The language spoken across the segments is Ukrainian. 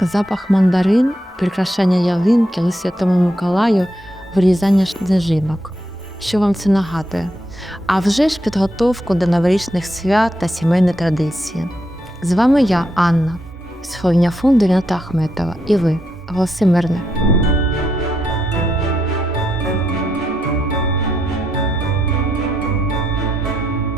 Запах мандарин, прикрашання ялинки, лист Святому Миколаю, вирізання снежинок. Що вам це нагадує? А вже ж підготовку до новорічних свят та сімейні традиції. З вами я, Анна, сховання фонду Ріната Ахметова, і ви, голоси мирне.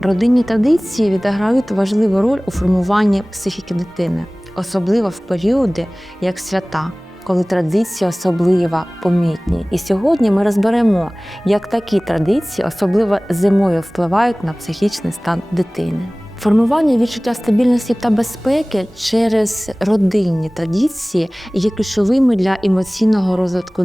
Родинні традиції відіграють важливу роль у формуванні психіки дитини, особливо в періоди як свята, коли традиції особливо помітні. І сьогодні ми розберемо, як такі традиції, особливо зимою, впливають на психічний стан дитини. Формування відчуття стабільності та безпеки через родинні традиції є ключовими для емоційного розвитку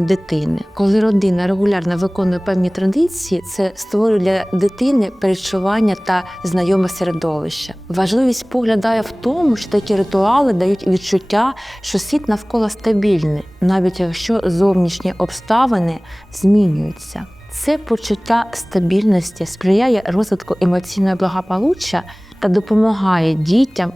дитини. Коли родина регулярно виконує певні традиції, це створює для дитини перечування та знайоме середовище. Важливість поглядає в тому, що такі ритуали дають відчуття, що світ навколо стабільний, навіть якщо зовнішні обставини змінюються. Це почуття стабільності сприяє розвитку емоційного благополуччя та допомагає дітям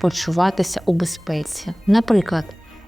почуватися у безпеці. Наприклад,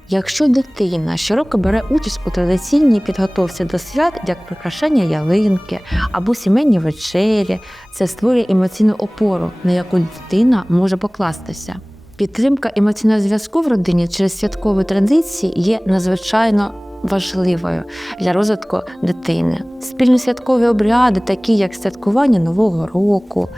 якщо дитина щороку бере участь у традиційній підготовці до свят, як прикрашання ялинки або сімейні вечері, це створює емоційну опору, на яку дитина може покластися. Підтримка емоційного зв'язку в родині через святкові традиції є надзвичайно важливою для розвитку дитини. Спільні святкові обряди, такі як святкування Нового року,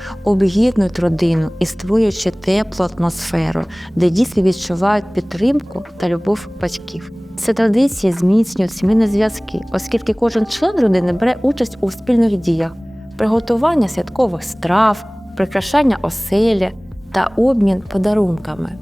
об'єднують родину і створюючи теплу атмосферу, де діти відчувають підтримку та любов батьків. Ці традиції зміцнюють сімейні зв'язки, оскільки кожен член родини бере участь у спільних діях, приготування святкових страв, прикрашання оселі та обмін подарунками.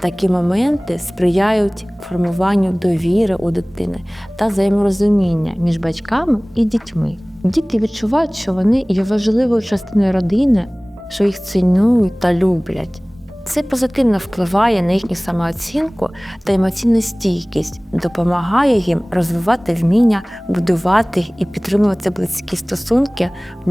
Такі моменти сприяють формуванню довіри у дитини та взаєморозуміння між батьками і дітьми. Діти відчувають, що вони є важливою частиною родини, що їх цінують та люблять. Це позитивно впливає на їхню самооцінку та емоційну стійкість, допомагає їм розвивати вміння, будувати і підтримувати близькі стосунки в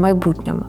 майбутньому.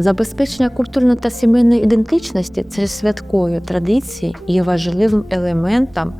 Забезпечення культурної та сімейної ідентичності через святкові традиції є важливим елементом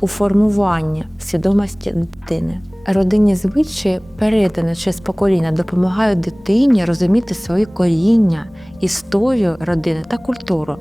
у формуванні свідомості дитини. Родинні звичаї, передані через покоління, допомагають дитині розуміти свої коріння, історію родини та культуру.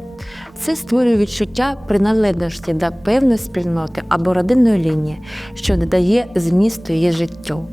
Це створює відчуття приналежності до певної спільноти або родинної лінії, що додає змісту її життю.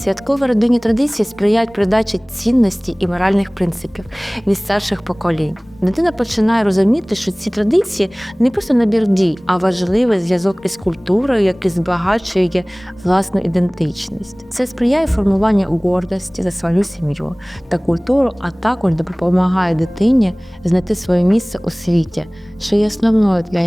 Святкові родинні традиції сприяють передачі цінностей і моральних принципів від старших поколінь. Дитина починає розуміти, що ці традиції не просто набір дій, а важливий зв'язок із культурою, який збагачує власну ідентичність. Це сприяє формуванню гордості за свою сім'ю та культуру, а також допомагає дитині знайти своє місце у світі, що є основною для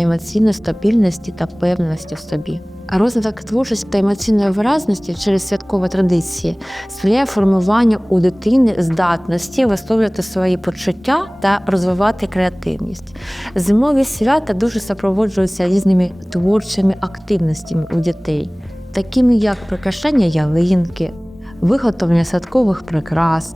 емоційної стабільності та певності в собі. Розвиток творчості та емоційної виразності через святкові традиції сприяє формуванню у дитини здатності висловлювати свої почуття та розвивати креативність. Зимові свята дуже супроводжуються різними творчими активностями у дітей, такими як прикрашання ялинки, виготовлення святкових прикрас,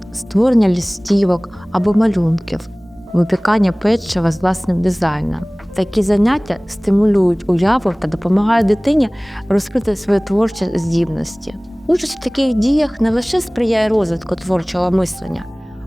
створення листівок або малюнків, випікання печива з власним дизайном. Такі заняття стимулюють уяву та допомагають дитині розкрити свої творчі здібності. Участь у таких діях не лише сприяє розвитку творчого мислення,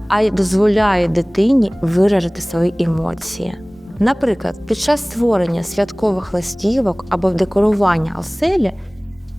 а й дозволяє дитині виражити свої емоції. Наприклад, під час створення святкових листівок або декорування оселі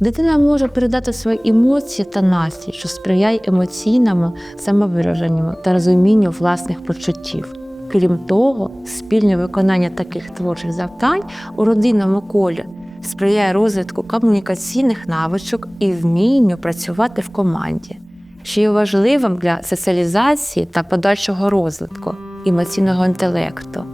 дитина може передати свої емоції та настрій, що сприяє емоційному самовираженню та розумінню власних почуттів. Крім того, спільне виконання таких творчих завдань у родинному колі сприяє розвитку комунікаційних навичок і вмінню працювати в команді, що є важливим для соціалізації та подальшого розвитку емоційного інтелекту.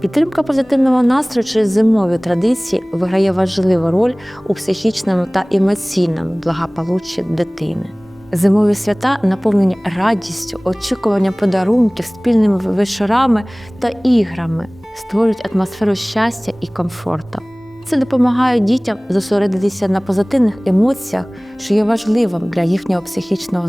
Підтримка позитивного настрою через зимові традиції виграє важливу роль у психічному та емоційному благополуччі дитини. Зимові свята наповнені радістю, очікуванням подарунків, спільними вечорами та іграми, створюють атмосферу щастя і комфорту. Це допомагає дітям зосередитися на позитивних емоціях, що є важливим для їхнього психічного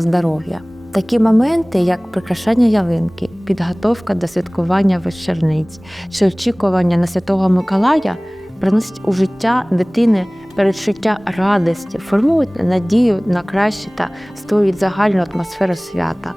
здоров'я. Такі моменти, як прикрашання ялинки, підготовка до святкування вечорниць чи очікування на Святого Миколая приносять у життя дитини передчуття радості, формують надію на краще та створюють загальну атмосферу свята.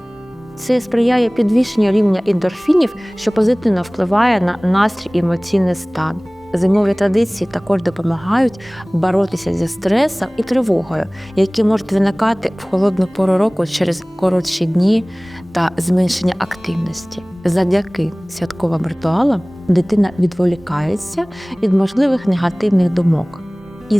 Це сприяє підвищенню рівня ендорфінів, що позитивно впливає на настрій і емоційний стан. Зимові традиції також допомагають боротися зі стресом і тривогою, які можуть виникати в холодну пору року через коротші дні та зменшення активності. Завдяки святковим ритуалам дитина відволікається від можливих негативних думок і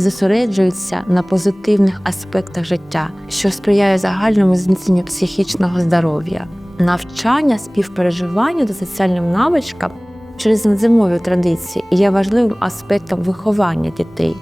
зосереджується на позитивних аспектах життя, що сприяє загальному зміцненню психічного здоров'я. Навчання співпереживанню та соціальним навичкам через зимові традиції є важливим аспектом виховання дітей.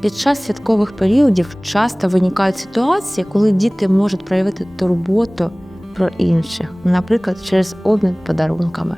Під час святкових періодів часто виникають ситуації, коли діти можуть проявити турботу про інших, наприклад, через обмін подарунками,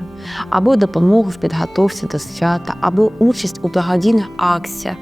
або допомогу в підготовці до свята, або участь у благодійних акціях.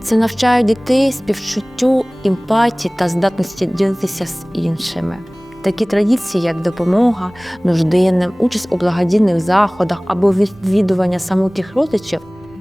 Це навчає дітей співчуттю, емпатії та здатності ділитися з іншими. Такі традиції, як допомога нужденним, участь у благодійних заходах або відвідування самотніх родичів,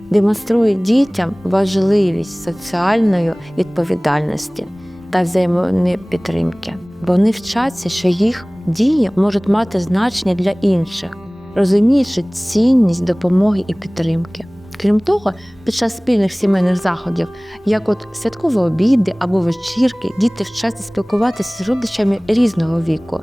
демонструють дітям важливість соціальної відповідальності та взаємної підтримки. Вони вчаться, що їх дії можуть мати значення для інших, розуміючи цінність допомоги і підтримки. Крім того, під час спільних сімейних заходів, як от святкові обіди або вечірки, діти вчаться спілкуватися з родичами різного віку,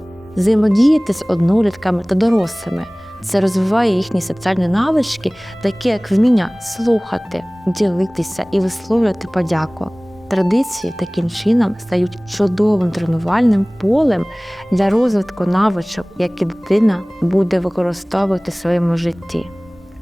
взаємодіяти з однолітками та дорослими. Це розвиває їхні соціальні навички, такі як вміння слухати, ділитися і висловлювати подяку. Традиції таким чином стають чудовим тренувальним полем для розвитку навичок, які дитина буде використовувати в своєму житті.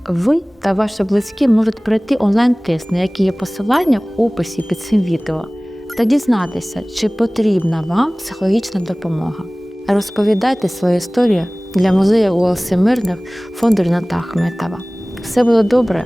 Ви та ваші близькі можуть пройти онлайн-тест, на який є посилання в описі під цим відео, та дізнатися, чи потрібна вам психологічна допомога. Розповідайте свою історію для музею голоси мирних фонду Ріната Ахметова. Все було добре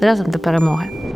разом до перемоги!